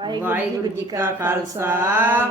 ਵਾਹਿਗੁਰੂ ਜੀ ਕਾ ਖਾਲਸਾ,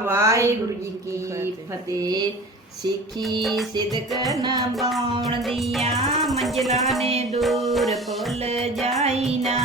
ਵਾਹਿਗੁਰੂ ਜੀ ਕੀ ਫਤਿਹ। ਸਿੱਖੀ ਸਿਦਕ ਨਵਾਉਣ ਦੀਆਂ ਮੰਜ਼ਲਾਂ ਨੇ ਦੂਰ ਫੁੱਲ ਜਾਈ ਨਾ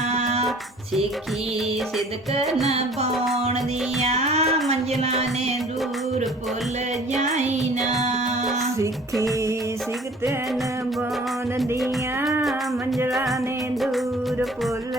ਸਿੱਖੀ ਸਿਦਕ ਨਵਾਉਣ ਦੀਆਂ ਮੰਜ਼ਲਾਂ ਨੇ ਦੂਰ ਫੁੱਲ ਜਾਈ ਨਾ ਸਿੱਖੀ ਸਿਗਤਨ ਬੋਨ ਦੀਆਂ ਮੰਜਲਾ ਨੇ ਦੂਰ ਭੁੱਲ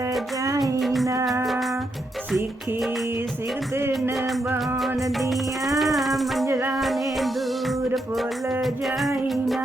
ਸਿੱਖੀ ਸਿਗਤਨ ਬੋਨ ਦੀਆਂ ਮੰਜਲਾ ਨੇ ਦੂਰ ਭੁੱਲ ਜਾਈਨਾ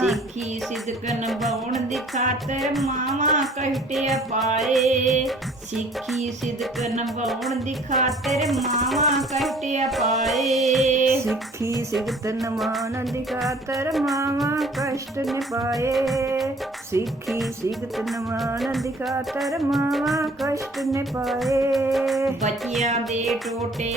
ਸਿੱਖੀ ਸਿਦਕ ਨਵਾਉਣ ਦੀ ਖਾਤਰ ਮਾਵਾ ਕਹਟਿਆ ਪਾਏ। ਸਿੱਖੀ ਸਿਦਕ ਨਵਾਉਣ ਦੀ ਖਾਤਰ ਮਾਵਾ ਕਹਟਿਆ ਪਾਏ। ਸਿੱਖੀ ਸਿਗਤਨ ਮਾਨ ਦੀ ਖਾਤਰ ਮਾਵਾ ਕਸ਼ਟ ਨੇ ਪਾਏ ਸਿੱਖੀ ਸਿਗਤਨ ਮਾਨ ਦੀ ਖਾਤਰ ਮਾਵਾ ਕਸ਼ਟ ਨੇ ਪਾਏ ਬੱਚਿਆਂ ਦੇ ਟੋਟੇ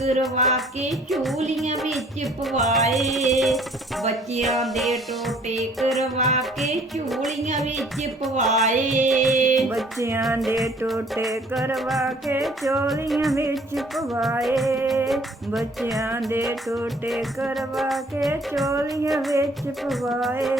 ਕਰਵਾ ਕੇ ਝੂਲੀਆਂ ਵਿੱਚ ਪਵਾਏ। ਬੱਚਿਆਂ ਦੇ ਟੋਟੇ ਕਰਵਾ ਕੇ ਝੂਲੀਆਂ ਵਿੱਚ ਪਵਾਏ। ਬੱਚਿਆਂ ਦੇ ਟੋਟੇ ਕਰਵਾ ਕੇ ਚੋਲੀਆਂ ਵਿੱਚ ਪਵਾਏ। ਬੱਚਿਆਂ ਦੇ ਟੋਟੇ ਕਰਵਾ ਕੇ ਚੋਲੀਆਂ ਵਿੱਚ ਪਵਾਏ।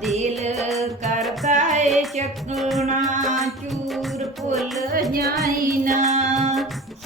ਦਿਲ ਕਰਦਾ ਏ ਚੱਕਣਾ ਚੂਰ ਭੁੱਲ ਜਾਈ ਨਾ।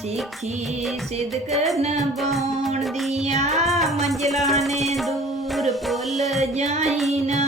ਸਿੱਖੀ ਸਿਦਕ ਨਵਾਉਣ ਦੀਆਂ ਮੰਜ਼ਲਾਂ ਨੇ ਦੂਰ ਭੁੱਲ ਜਾਈ ਨਾ।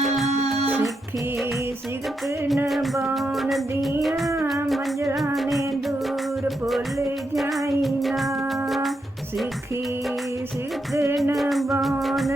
ਸਿੱਖੀ ਸਿਗਤ ਨਬਾਉਣ ਦੀਆਂ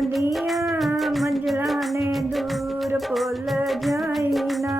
ਦੀਆਂ ਮੰਜਰਾਂ ਨੇ ਦੂਰ ਭੁੱਲ ਜਾਈਨਾ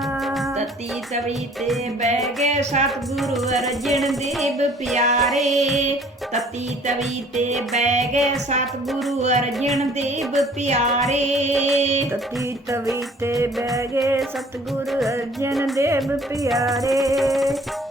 ਤਤੀ ਤਵੀ ਤੇ ਬਹਿ ਗਏ ਸਤਿਗੁਰੂ ਅਰਜਨ ਦੇਵ ਪਿਆਰੇ। ਤਤੀ ਤਵੀ ਤੇ ਬਹਿ ਗਏ ਸਤਿਗੁਰੂ ਅਰਜਨ ਦੇਵ ਪਿਆਰੇ। ਤਤੀ ਤਵੀ ਤੇ ਬਹਿ ਗਏ ਸਤਿਗੁਰ ਅਰਜਨ ਦੇਵ ਪਿਆਰੇ।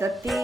ਤਤੀ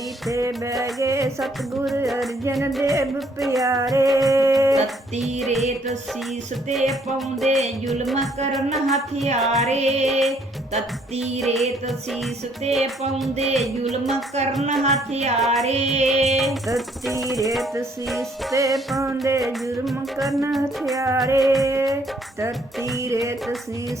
ਤੇ ਬਹਿ ਗਏ ਸਤਿਗੁਰ ਅਰਜਨ ਦੇਵ ਪਿਆਰੇ। ਤਤੀ ਰੇਤ ਸੀਸ ਤੇ ਪਾਉਂਦੇ ਜ਼ੁਲਮ ਕਰਨ ਹਥਿਆਰੇ। ਤਤੀ ਰੇਤ ਸੀਸ ਤੇ ਪਾਉਂਦੇ ਜ਼ੁਲਮ ਕਰਨ ਹਥਿਆਰੇ। ਤਤੀ ਰੇਤ ਸੀਸ ਤੇ ਪਾਉਂਦੇ ਜੁਰਮ ਕਰਨ ਹਥਿਆਰੇ। ਤਤੀ ਰੇਤ ਸੀਸ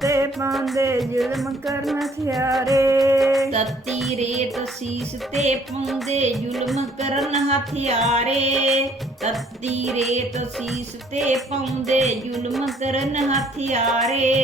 ਤੇ ਪਾਉਂਦੇ ਜੁਰਮ ਕਰਨ ਹਥਿਆਰੇ। ਤਤੀ ਰੇਤ ਸੀਸ ਤੇ ਪਾਉਂਦੇ ਜ਼ੁਲਮ ਕਰਨ ਹਥਿਆਰੇ। ਤਤੀ ਰੇਤ ਸੀਸ ਤੇ ਪਾਉਂਦੇ ਜ਼ੁਲਮ ਕਰਨ ਹਥਿਆਰੇ।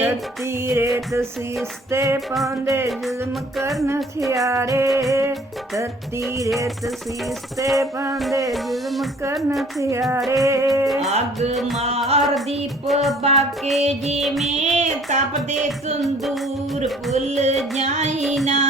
ਤਤੀ ਰੇਤ ਸੀਸ ਤੇ ਪਾਉਂਦੇ, ਜ਼ੁਲਮ ਕਰਨ ਹਥਿਆਰੇ। ਤਤੀ ਰੇਤ ਸੀਸ ਤੇ ਪਾਉਂਦੇ, ਜ਼ੁਲਮ ਕਰਨ ਹਥਿਆਰੇ। ਅੱਗ ਮਾਰ ਦੀਪ ਬਾਕੇ, ਜਿਵੇਂ ਤਪਦੇ ਤੰਦੂਰ ਭੁੱਲ ਜਾਈ ਨਾ।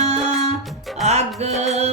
ਅੱਗ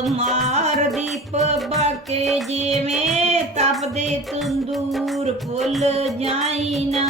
ਮਾਰ ਦੀਪ ਬਾਕੇ ਜਿਵੇਂ ਤਪਦੇ ਤੰਦੂਰ ਭੁੱਲ ਜਾਈ ਨਾ।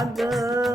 ਅੱਗ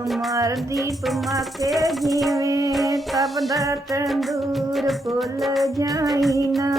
ਮਾਰ ਦੀਪ ਮਾਕੇ ਜਿਵੇਂ ਤਪਦਾ ਤੰਦੂਰ ਭੁੱਲ ਜਾਈਨਾ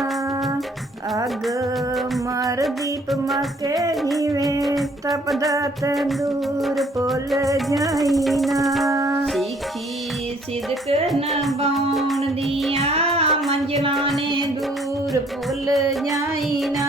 ਅੱਗ ਮਾਰ ਦੀਪ ਮਾਕੇ ਜਿਵੇਂ ਤਪਦਾ ਤੰਦੂਰ ਭੁੱਲ ਜਾਈਨਾ ਸਿੱਖੀ ਸਿਦਕ ਨਵਾਉਣ ਦੀਆਂ ਮੰਜ਼ਲਾਂ ਨੇ ਦੂਰ ਭੁੱਲ ਜਾਈ ਨਾ।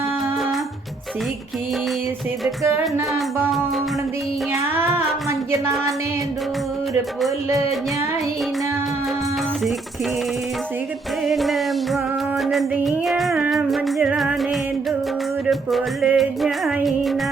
ਸਿੱਖੀ ਸਿਦਕ ਨਵਾਉਣ ਦੀਆਂ ਮੰਜ਼ਲਾਂ ਨੇ ਦੂਰ ਭੁੱਲ ਜਾਈ ਨਾ। ਸਿੱਖੀ ਸਿਗਤ ਨਵਾਨ ਦੀਆਂ ਮੰਜਲਾਂ ਨੇ ਦੂਰ ਭੁੱਲ ਜਾਈਨਾ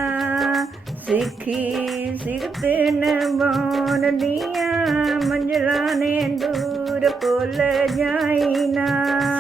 ਸਿੱਖੀ ਸਿਗਤ ਨਵਾਨ ਦੀਆਂ ਮੰਜਰਾਂ ਨੇ ਦੂਰ ਭੁੱਲ ਜਾਈਨਾ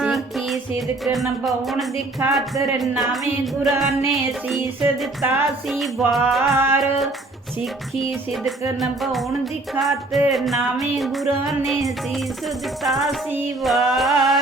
ਸਿੱਖੀ ਸਿਦਕ ਨਭਾਉਣ ਦੀ ਖਾਤਰ ਨਾਵੇਂ ਗੁਰਾਂ ਨੇ ਸੀਸ ਦਿੱਤਾ ਸੀ ਵਾਰ। ਸਿੱਖੀ ਸਿਦਕ ਨਭਾਉਣ ਦੀ ਖਾਤਰ ਨਾਵੇਂ ਗੁਰਾਂ ਨੇ ਸੀਸ ਦਿੱਤਾ ਸੀ ਵਾਰ।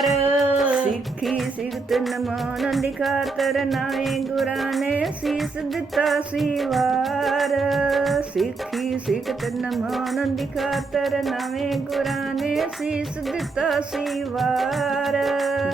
ਸਿੱਖੀ ਸਿਗਤ ਨਮਾਨ ਦੀ ਖਾਤਰ ਗੁਰਾਂ ਨੇ ਸੀਸ ਦਿੱਤਾ ਸੀ ਵਾਰ। ਸਿੱਖੀ ਸਿਗਤ ਨਮਾਨ ਦੀ ਖਾਤਰ ਨਵੇਂ ਗੁਰਾਂ ਨੇ ਸੀਸ ਦਿੱਤਾ ਸੀ ਵਾਰ।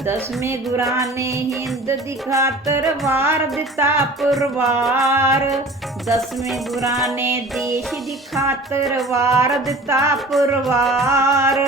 ਦਸਵੇਂ ਗੁਰਾਂ ਨੇ ਹਿੰਦ ਦੀ ਖਾਤਰ ਵਾਰ ਦਿੱਤਾ ਪਰਵਾਰ। ਦਸਵੇਂ ਗੁਰਾਂ ਨੇ ਦੇਸ਼ ਦੀ ਖਾਤਰ ਵਾਰ ਦਿੱਤਾ ਪਰਵਾਰ।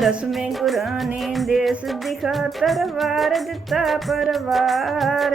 ਦਸਵੇਂ ਗੁਰਾਂ ਨੇ ਦੇਸ ਦੀ ਖਾਤਰ ਵਾਰ ਦਿੱਤਾ ਪਰਵਾਰ।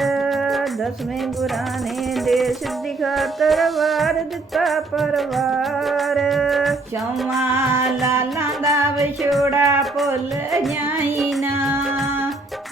ਦਸਵੇਂ ਗੁਰਾਂ ਨੇ ਦੇਸ਼ ਦੀ ਖਾਤਰ ਵਾਰ ਦਿੱਤਾ ਪਰਵਾਰ। ਚੌਵਾਂ ਲਾਲਾਂ ਦਾ ਵਿਛੋੜਾ ਭੁੱਲ ਜਾਈ ਨਾ।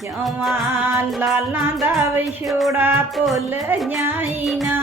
ਚੌਵਾਂ ਲਾਲਾਂ ਦਾ ਵਿਛੋੜਾ ਭੁੱਲ ਜਾਈ ਨਾ।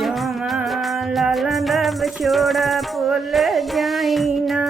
ਜੋਮਾ ਲਾਲਾਂ ਦਾ ਵਿਛੋੜਾ ਭੁੱਲ ਜਾਈ ਨਾ।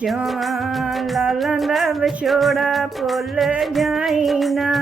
ਜੋਮਾ ਲਾਲਾਂ ਦਾ ਵਿਛੋੜਾ ਭੁੱਲ ਜਾਈ ਨਾ।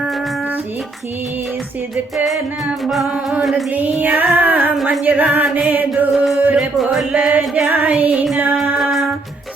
ਸਿੱਖੀ ਸਿਦਕ ਨਬਾਉਣ ਬੌਣ ਦੀਆਂ ਮੰਜਰਾਂ ਨੇ ਦੂਰ ਭੁੱਲ ਜਾਈ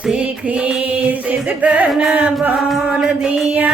ਸਿੱਖੀ ਸਿਦਕ ਨਬਾਉਣ ਦੀਆਂ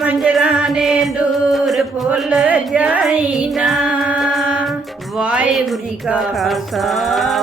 ਮੰਜਰਾਂ ਨੇ ਦੂਰ ਭੁੱਲ ਜਾਈ ਵਾਹਿਗੁਰੂ ਜੀ ਕਾ ਖਾਲਸਾ